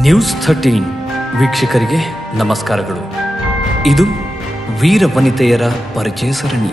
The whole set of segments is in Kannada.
ನ್ಯೂಸ್ ಥರ್ಟೀನ್ ವೀಕ್ಷಕರಿಗೆ ನಮಸ್ಕಾರಗಳು. ಇದು ವೀರ ವನಿತೆಯರ ಪರಿಚಯ ಸರಣಿ.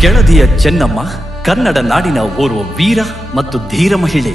ಕೆಳದಿಯ ಚೆನ್ನಮ್ಮ, ಕನ್ನಡ ನಾಡಿನ ಓರ್ವ ವೀರ ಮತ್ತು ಧೀರ ಮಹಿಳೆ.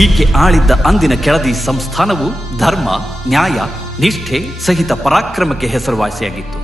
ಈಕೆ ಆಳಿದ್ದ ಅಂದಿನ ಕೆಳದಿ ಸಂಸ್ಥಾನವು ಧರ್ಮ, ನ್ಯಾಯ ನಿಷ್ಠೆ ಸಹಿತ ಪರಾಕ್ರಮಕ್ಕೆ ಹೆಸರುವಾಸಿಯಾಗಿತ್ತು.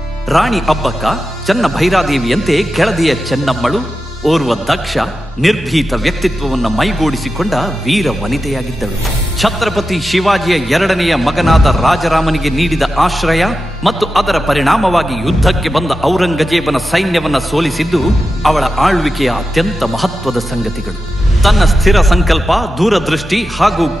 ರಾಣಿ ಅಬ್ಬಕ್ಕ ಚನ್ನ ಭೈರಾದೇವಿಯಂತೆ ಕೆಳದಿಯ ಚೆನ್ನಮ್ಮಳು ಓರ್ವ ದಕ್ಷ, ನಿರ್ಭೀತ ವ್ಯಕ್ತಿತ್ವವನ್ನು ಮೈಗೂಡಿಸಿಕೊಂಡ ವೀರ ವನಿತೆಯಾಗಿದ್ದಳು. ಛತ್ರಪತಿ ಶಿವಾಜಿಯ ಎರಡನೆಯ ಮಗನಾದ ರಾಜರಾಮನಿಗೆ ನೀಡಿದ ಆಶ್ರಯ ಮತ್ತು ಅದರ ಪರಿಣಾಮವಾಗಿ ಯುದ್ಧಕ್ಕೆ ಬಂದ ಔರಂಗಜೇಬನ ಸೈನ್ಯವನ್ನು ಸೋಲಿಸಿದ್ದು ಅವಳ ಆಳ್ವಿಕೆಯ ಅತ್ಯಂತ ಮಹತ್ವದ ಸಂಗತಿಗಳು. ತನ್ನ ಸ್ಥಿರ ಸಂಕಲ್ಪ, ದೂರದೃಷ್ಟಿ ಹಾಗೂ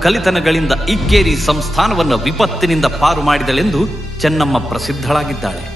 ಕಲಿತನಗಳಿಂದ ಇಕ್ಕೇರಿ ಸಂಸ್ಥಾನವನ್ನು ವಿಪತ್ತಿನಿಂದ ಪಾರು ಮಾಡಿದಳೆಂದು ಚೆನ್ನಮ್ಮ ಪ್ರಸಿದ್ಧಳಾಗಿದ್ದಾಳೆ.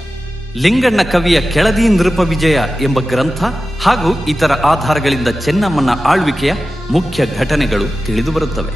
ಲಿಂಗಣ್ಣ ಕವಿಯ ಕೆಳದಿ ನೃಪ ವಿಜಯ ಎಂಬ ಗ್ರಂಥ ಹಾಗೂ ಇತರ ಆಧಾರಗಳಿಂದ ಚೆನ್ನಮ್ಮನ ಆಳ್ವಿಕೆಯ ಮುಖ್ಯ ಘಟನೆಗಳು ತಿಳಿದುಬರುತ್ತವೆ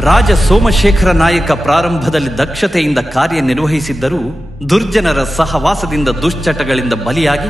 ರಾಜ ಸೋಮಶೇಖರ ನಾಯಕ ಪ್ರಾರಂಭದಲ್ಲಿ ದಕ್ಷತೆಯಿಂದ ಕಾರ್ಯನಿರ್ವಹಿಸಿದ್ದರೂ ದುರ್ಜನರ ಸಹವಾಸದಿಂದ ದುಶ್ಚಟಗಳಿಂದ ಬಲಿಯಾಗಿ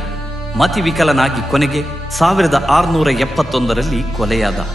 ಮತಿವಿಕಲನಾಗಿ ಕೊನೆಗೆ ಸಾವಿರದ ಆರುನೂರ ಎಪ್ಪತ್ತೊಂದರಲ್ಲಿ ಕೊಲೆಯಾದ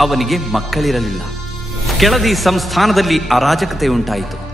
ಅವನಿಗೆ ಮಕ್ಕಳಿರಲಿಲ್ಲ. ಕೆಳದಿ ಸಂಸ್ಥಾನದಲ್ಲಿ ಅರಾಜಕತೆ ಉಂಟಾಯಿತು.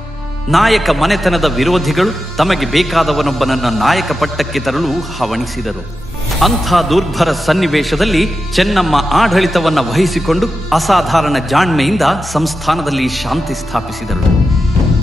ನಾಯಕ ಮನೆತನದ ವಿರೋಧಿಗಳು ತಮಗೆ ಬೇಕಾದವನೊಬ್ಬನನ್ನ ನಾಯಕ ಪಟ್ಟಕ್ಕೆ ತರಲು ಹವಣಿಸಿದರು. ಅಂಥ ದುರ್ಭರ ಸನ್ನಿವೇಶದಲ್ಲಿ ಚೆನ್ನಮ್ಮ ಆಡಳಿತವನ್ನ ವಹಿಸಿಕೊಂಡು ಅಸಾಧಾರಣ ಜಾಣ್ಮೆಯಿಂದ ಸಂಸ್ಥಾನದಲ್ಲಿ ಶಾಂತಿ ಸ್ಥಾಪಿಸಿದರು.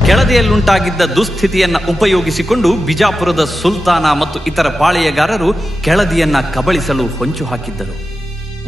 ಕೆಳದಿಯಲ್ಲುಂಟಾಗಿದ್ದ ದುಸ್ಥಿತಿಯನ್ನ ಉಪಯೋಗಿಸಿಕೊಂಡು ಬಿಜಾಪುರದ ಸುಲ್ತಾನ ಮತ್ತು ಇತರ ಪಾಳೆಯಗಾರರು ಕೆಳದಿಯನ್ನ ಕಬಳಿಸಲು ಹೊಂಚು ಹಾಕಿದ್ದರು.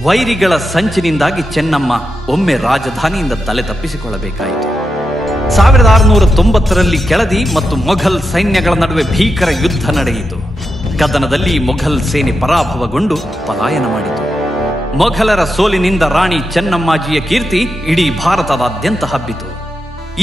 ವೈರಿಗಳ ಸಂಚಿನಿಂದಾಗಿ ಚೆನ್ನಮ್ಮ ಒಮ್ಮೆ ರಾಜಧಾನಿಯಿಂದ ತಲೆ ತಪ್ಪಿಸಿಕೊಳ್ಳಬೇಕಾಯಿತು. ಸಾವಿರದ ಆರುನೂರ ತೊಂಬತ್ತರಲ್ಲಿ ಕೆಳದಿ ಮತ್ತು ಮೊಘಲ್ ಸೈನ್ಯಗಳ ನಡುವೆ ಭೀಕರ ಯುದ್ಧ ನಡೆಯಿತು. ಕದನದಲ್ಲಿ ಮೊಘಲ್ ಸೇನೆ ಪರಾಭವಗೊಂಡು ಪಲಾಯನ ಮಾಡಿತು. ಮೊಘಲರ ಸೋಲಿನಿಂದ ರಾಣಿ ಚೆನ್ನಮ್ಮಾಜಿಯ ಕೀರ್ತಿ ಇಡೀ ಭಾರತದಾದ್ಯಂತ ಹಬ್ಬಿತು.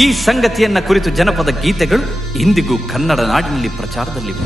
ಈ ಸಂಗತಿಯನ್ನ ಕುರಿತು ಜನಪದ ಗೀತೆಗಳು ಇಂದಿಗೂ ಕನ್ನಡ ನಾಡಿನಲ್ಲಿ ಪ್ರಚಾರದಲ್ಲಿವೆ.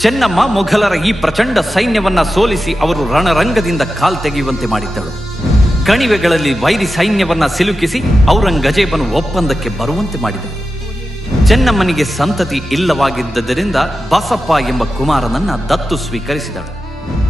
ಚೆನ್ನಮ್ಮ ಮೊಘಲರ ಈ ಪ್ರಚಂಡ ಸೈನ್ಯವನ್ನ ಸೋಲಿಸಿ ಅವರು ರಣರಂಗದಿಂದ ಕಾಲ್ ತೆಗೆಯುವಂತೆ ಮಾಡಿದ್ದಳು. ಕಣಿವೆಗಳಲ್ಲಿ ವೈರಿ ಸೈನ್ಯವನ್ನ ಸಿಲುಕಿಸಿ ಔರಂಗಜೇಬನು ಒಪ್ಪಂದಕ್ಕೆ ಬರುವಂತೆ ಮಾಡಿದನು. ಚೆನ್ನಮ್ಮನಿಗೆ ಸಂತತಿ ಇಲ್ಲವಾಗಿದ್ದರಿಂದ ಬಸಪ್ಪ ಎಂಬ ಕುಮಾರನನ್ನ ದತ್ತು ಸ್ವೀಕರಿಸಿದಳು.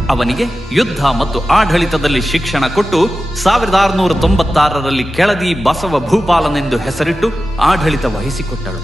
ಅವನಿಗೆ ಯುದ್ಧ ಮತ್ತು ಆಡಳಿತದಲ್ಲಿ ಶಿಕ್ಷಣ ಕೊಟ್ಟು ಸಾವಿರದ ಆರುನೂರ ತೊಂಬತ್ತಾರರಲ್ಲಿ ಕೆಳದಿ ಬಸವ ಭೂಪಾಲನೆಂದು ಹೆಸರಿಟ್ಟು ಆಡಳಿತ ವಹಿಸಿಕೊಟ್ಟಳು.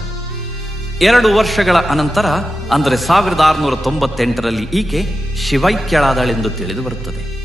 ಎರಡು ವರ್ಷಗಳ ಅನಂತರ, ಅಂದರೆ ಸಾವಿರದ ಆರುನೂರ ತೊಂಬತ್ತೆಂಟರಲ್ಲಿ ಈಕೆ ಶಿವೈಕ್ಯಳಾದಳೆಂದು ತಿಳಿದು ಬರುತ್ತದೆ.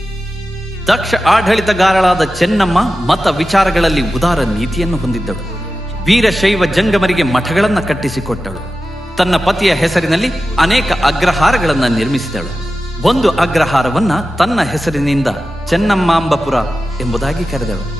ದಕ್ಷ ಆಡಳಿತಗಾರಳಾದ ಚೆನ್ನಮ್ಮ ಮತ ವಿಚಾರಗಳಲ್ಲಿ ಉದಾರ ನೀತಿಯನ್ನು ಹೊಂದಿದ್ದಳು. ವೀರಶೈವ ಜಂಗಮರಿಗೆ ಮಠಗಳನ್ನು ಕಟ್ಟಿಸಿಕೊಟ್ಟಳು. ತನ್ನ ಪತಿಯ ಹೆಸರಿನಲ್ಲಿ ಅನೇಕ ಅಗ್ರಹಾರಗಳನ್ನು ನಿರ್ಮಿಸಿದಳು. ಒಂದು ಅಗ್ರಹಾರವನ್ನ ತನ್ನ ಹೆಸರಿನಿಂದ ಚೆನ್ನಮ್ಮಾಂಬಪುರ ಎಂಬುದಾಗಿ ಕರೆದಳು.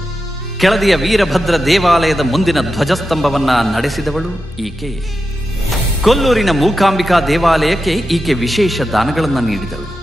ಕೆಳದಿಯ ವೀರಭದ್ರ ದೇವಾಲಯದ ಮುಂದಿನ ಧ್ವಜಸ್ತಂಭವನ್ನ ನಡೆಸಿದವಳು ಈಕೆ. ಕೊಲ್ಲೂರಿನ ಮೂಕಾಂಬಿಕಾ ದೇವಾಲಯಕ್ಕೆ ಈಕೆ ವಿಶೇಷ ದಾನಗಳನ್ನು ನೀಡಿದಳು.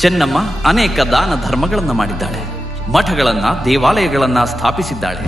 ಚೆನ್ನಮ್ಮ ಅನೇಕ ದಾನ ಧರ್ಮಗಳನ್ನು ಮಾಡಿದ್ದಾಳೆ. ಮಠಗಳನ್ನ, ದೇವಾಲಯಗಳನ್ನ ಸ್ಥಾಪಿಸಿದ್ದಾಳೆ.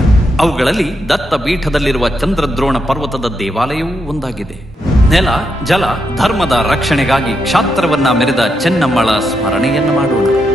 ಅವುಗಳಲ್ಲಿ ದತ್ತ ಪೀಠದಲ್ಲಿರುವ ಚಂದ್ರದ್ರೋಣ ಪರ್ವತದ ದೇವಾಲಯವೂ ಒಂದಾಗಿದೆ. ನೆಲ, ಜಲ, ಧರ್ಮದ ರಕ್ಷಣೆಗಾಗಿ ಕ್ಷಾತ್ರವನ್ನ ಮೆರೆದ ಚೆನ್ನಮ್ಮಳ ಸ್ಮರಣೆಯನ್ನು ಮಾಡೋಣ.